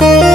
ます。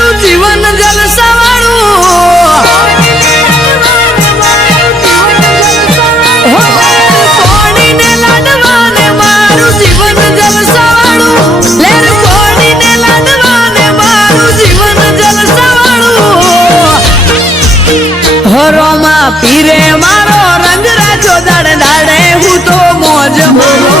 હરોમાં પીરે મારો રંગ રાખ્યો દાડે દાડે, હું તો મોજ મારો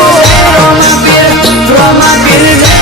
રોમા પીર રોમા પીર.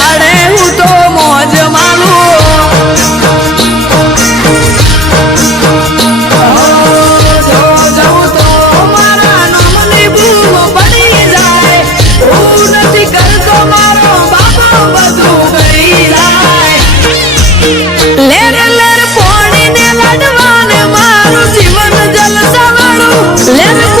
Let's go.